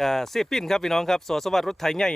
กาเซปินครับพี่น้องครับสอสวัสดิ์รถไถใหญ่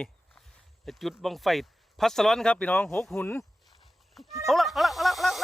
จุดบังไฟพัสลอนครับพี่น้องหกหุนเอาละเอาละเอาละเอาละเ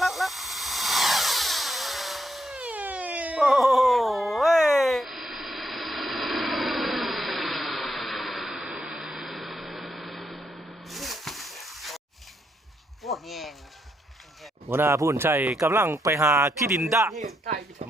อาละโอ้โหเว้ย โอ้แห้ง หัวหน้าผู้นชัยกำลังไปหาขี้ดินดะ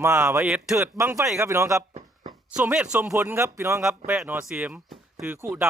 มาไว้เอ็ดเถิดบังไฟครับพี่น้องครับ สมเหตุสมผลครับพี่น้องครับแปะหนอเสียมถือคู่ด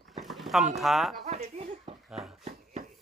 ำทำท้าอ่า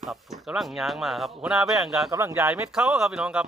ครับกำลังยางมาครับหัวหน้าแบ่งกับกำลังยายเม็ดเข้าครับพี่น้องครับ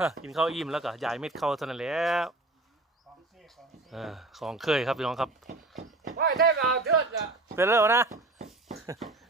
ฮะกินข้าวอิ่มแล้วก็ยายเม็ดเข้าเท่านั้นแหล้วเออของเคยครับพี่น้องครับว่าได้เอาเทิดนะเป็นเรื่องนะ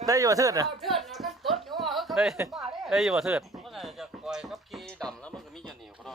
ได้อยู่ว่าเถิดนะเอาเทิดนะก็ตดอยู่ว่าเขาได้เขามาแล้วได้อยู่ว่าเถิด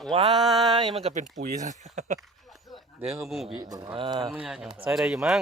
วเขาว้ายมันก็เป็นปุ๋ยเดี๋ยวเขาบูบีเบิ่งอ่ามันยาจะใส่ได้อยู่มั้ง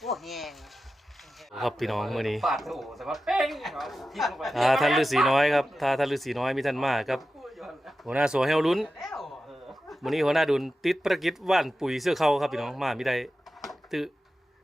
โอ้แห้งครับพี่น้องมื้อนี้ปาดโอ้แต่ว่าเป้งทิ้งลงไปอ่าท่านฤาษีน้อยครับถ้าท่านฤาษีน้อยมีท่านมากครับ หัวหน้าสัวเฮลลุ้นวันนี้หัวหน้าดุลติดภารกิจว่านปุ๋ยเสื้อเขาครับพี่น้องมาไม่ได้ถือ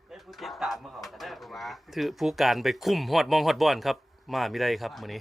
ได้ผู้ติดตามมาเขาแต่ได้ผมว่าถือผู้การไปคุมฮอดมองฮอดบอนครับ มาไม่ได้ครับวันนี้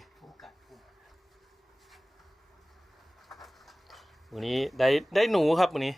วันนี้ได้ได้หนูครับวันนี้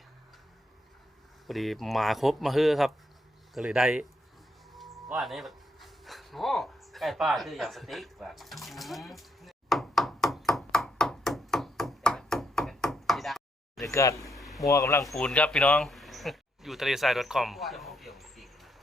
พอดีหมาครบมาเฮือครับ ก็เลยได้ว่านี่แบบโอ้ใกล้ป้าคืออย่างสติ๊กแบบบรรยากาศมัวกำลังปูนครับพี่น้อง อยู่ทะเลทราย .com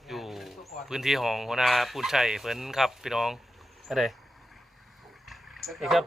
อยู่พื้นที่ของหัวหน้าปูนชัยเพิ่นครับพี่น้องอะไรนี่ครับ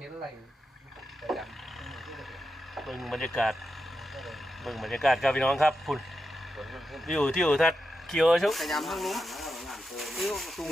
เห็นอะไรเบิ่งบรรยากาศเบิ่งบรรยากาศครับพี่น้องครับพุ่นวิวที่อยู่ทัดเขียวชุกขยำทั้งลุ้มติ้วตุง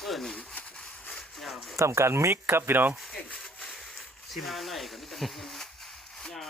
เออนี่ยาวทำการมิกครับพี่น้องชิมหน้าในก็นี่จะเป็นยา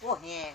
โอ้แห้ง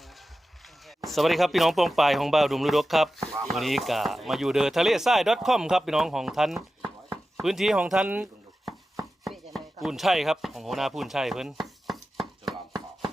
สวัสดีครับพี่น้องปองปายของบ่าวดุมลูดกครับ วันนี้ก็มาอยู่เดอทะเลทราย .com ครับพี่น้องของท่าน พื้นที่ของท่านเป๊ะจังเลยครับปูนชัยครับ ของหัวหน้าปูนชัยเพิ่น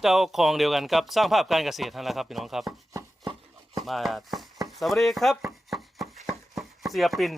เจ้าของเดียวกันครับ สร้างภาพการเกษตรนั่นแหละครับพี่น้องครับ มาสวัสดีครับ เสียปิน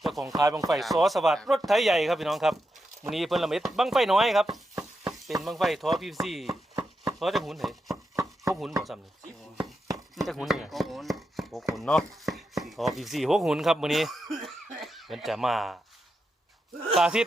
เจ้าของขายบังไฟซอสวัสดรถไถใหญ่ครับพี่น้องครับวันนี้เพิ่นละเม็ดบังไฟน้อยครับ เป็นบังไฟทอพีซีทอจะหุ่นเหรอพวกหุ่นบ่ซ้ำนี่จะหุ่นเนี่ยโอ้โหหกหุ่นเนาะทอพีซีหกหุ่นครับมื้อนี้เพิ่นจะมา สาธิต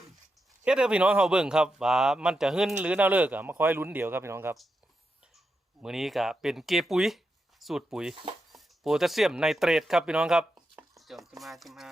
เฮ็ดให้พี่น้องเฮาเบิ่งครับว่ามันจะหึ้นหรือน่าเลิกอะมาคอยลุ้นเดียวครับพี่น้องครับมื้อนี้ก็เป็นเกปุ๋ยสูตรปุ๋ยโพแทสเซียมไนเตรตครับพี่น้องครับจมจะมาจะมา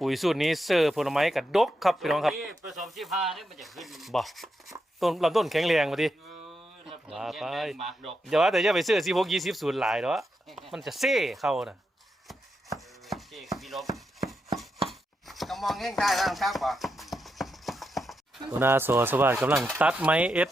ปุ๋ยสูตรนี้เซอร์ผลไม้กับดกครับพี่น้องครับผสมชีพาเนี่ยมันจะขึ้นบ่ต้นลำต้นแข็งแรงมาดิว่าไปหมากดอกอย่าว่าแต่อย่าไปซื้อสิพกยี่สิบศูนย์หลายเนาะมันจะเซ่เข้าน่ะ เจ๊มีลม ก็ มองแห้งได้แล้วครับป่ะตัวหนาสอสวัสดิ์กำลังตัดไม้เอส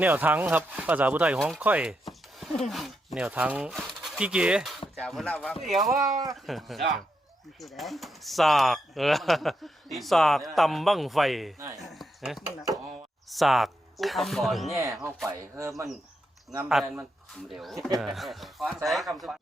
แนวทั้งครับ ภาษาพุทธไทยของค่อย แนวทั้งพี่เก๋จ่าเวลาว่าเดี๋ยวว่าจ้าสากเออสากตำบั้งไฟได้สากอุปกรณ์แง่เข้าไปเออมันงามแบนมันเร็วเออใช้คำสุภาพ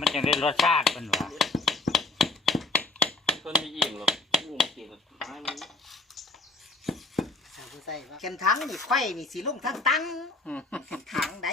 มันยังได้รสชาติมันวะ ต้นมีอิ่มหรอกงูมากินไม้มันเข็นถังนี่ไฟนี่สีลงทั้งตั้งเข็นถังไหน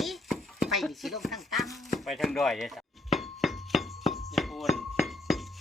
ไฟนี่สีลงทั้งตั้งไปทั้งด้วยเลยจ้ะญี่ปุ่น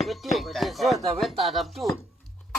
เวจูดเสื้อแต่เวตาดำจูด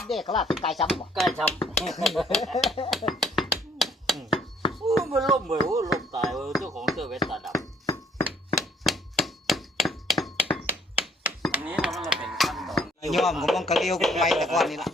เด็กลาดกายจำบ่ใกล้ช้ำอู้มันล่มเลยโอ้ล่มตายเว้ยเจ้าของเสื้อเวตาดอันนี้เรามันจะเป็นขั้นตอน ยอมก็ต้องกระเลียวไวแต่ก่อนนี่ล่ะ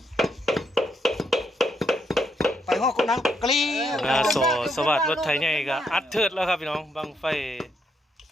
ไปห้องคนนั้นกลียวนาสอสวัสดิ์รถไถใหญ่ก็อัดเทิดแล้วครับพี่น้องบังไฟ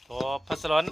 ทอพัสลอน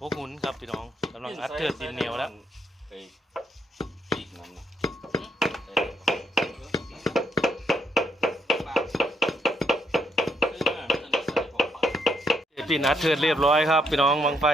หกหุ่นครับพี่น้องกำลังอัดเทิดดินเหนียวแล้วไปอีกนั่นน่ะปีนัดเทิดเรียบร้อยครับพี่น้องบังไฟ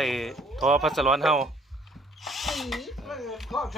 ทอพัสร้อนเฮา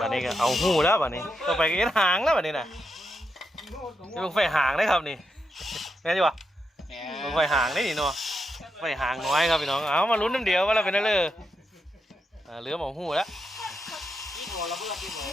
บัดนี้ก็เอาหูแล้วบัดนี้ต่อไปก็เอ็นหางแล้วบัดนี้น่ะนี่บังไฟหางได้ครับนี่แม่นอยู่ะบังไฟหางได้นี่เนาะไฟหางน้อยครับพี่น้องเอามาลุ้นน้ำเดียวว่าเราเป็นอะไรอ่าเหลือหมองหูแล้วเราเพื่อกินหัว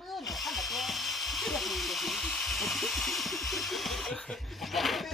มือเนี่ยท่านแบบนี้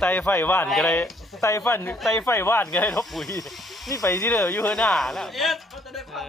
ไตไฟว่านก็ได้ไตฟันไตไฟว่านก็ได้ทบปุ๋ยนี่ไปสิเด้ออยู่เฮือหน้าแล้วเอ็ดมันจะได้เอความ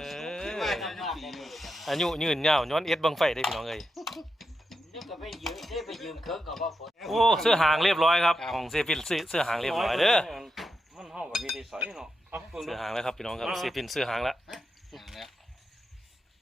อน้ำหนักได้เลยอายุยืนยาวย้อนเอ็ดบังไฟได้พี่น้องเอ้ยเดี๋ยวก็ไปยืมได้ไปยืมเครื่องกับว่าฝนโอ้เสื้อหางเรียบร้อยครับของเซฟินเสื้อเสื้อหางเรียบร้อยเด้อมันห้องกับมีดีสอยเนาะเอาเพิ่งดูเสื้อหางแล้วครับพี่น้องครับเซฟินเสื้อหางแล้ว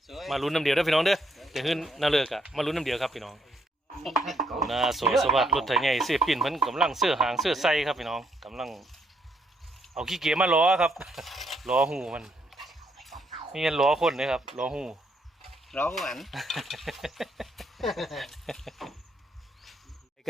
สวยมาลุ้นน้ำเดียวเด้อพี่น้องเด้อจะขึ้นน่าเลิกอะมาลุ้นน้ำเดียวครับพี่น้อง นาโสสวัสดิ์รถไถใหญ่เสียปิ่นเพิ่นกำลังเสื้อหางเสื้อไส้ครับพี่น้องกำลัง เอาขี้เกียจมาล้อครับ ล้อหูมันนี่ยันล้อคนนะครับล้อหูร้องหวาน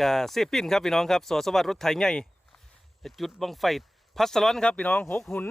กาเสียปิ่นครับพี่น้องครับโสสวัสดิ์รถไถใหญ่จุดบังไฟพัสลอนครับพี่น้องหกหุน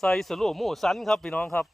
ใส่สโลโม่สันครับพี่น้องครับ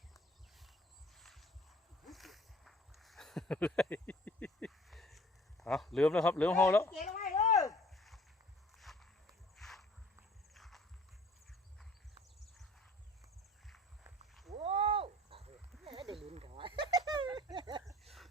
เอาเหลือมแล้วครับเหลือมเฮาแล้วเจ๊ลงไปเลยโอ้ยได้ลุ้นกันวะ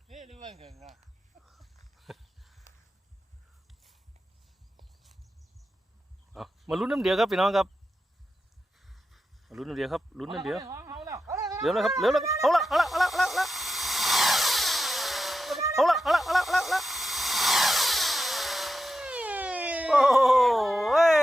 นี่นี่มันเก่งนะเอามาลุ้นน้ำเดียวครับพี่น้องครับมาลุ้นน้ำเดียวครับลุ้นน้ำเดียวเหลือมแล้วครับเหลือมแล้วครับเอาละเอาละเอาละเอาละเอาละเอาละเอาละเอาละเอาละเอาละโอ้ย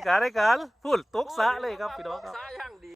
ได้การได้การพูดตกสะเลยครับพี่น้องครับสายย่างดี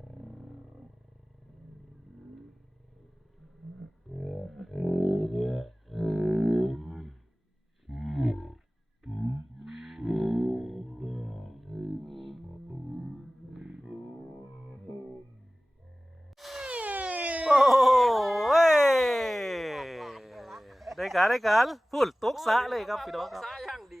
การได้การพูดตกสระเลยครับพี่น้องครับสายย่างดี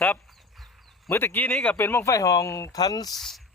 ครับเมื่อตะกี้นี้ก็เป็นบังไฟของทัน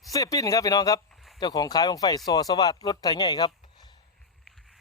เซปินครับพี่น้องครับเจ้าของขายบังไฟโซสวัสดิ์รถไถใหญ่ครับ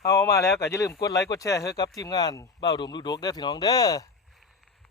เอามาแล้วก็อย่าลืมกดไลค์กดแชร์ให้กับทีมงานเบ้าดุมลูกดกเด้อพี่น้องเด้อ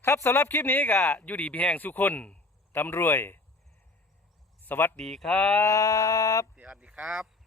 ครับสำหรับคลิปนี้ก็อยู่ดีพี่แห่งสุคนตำรวย สวัสดีครับ สวัสดีครับ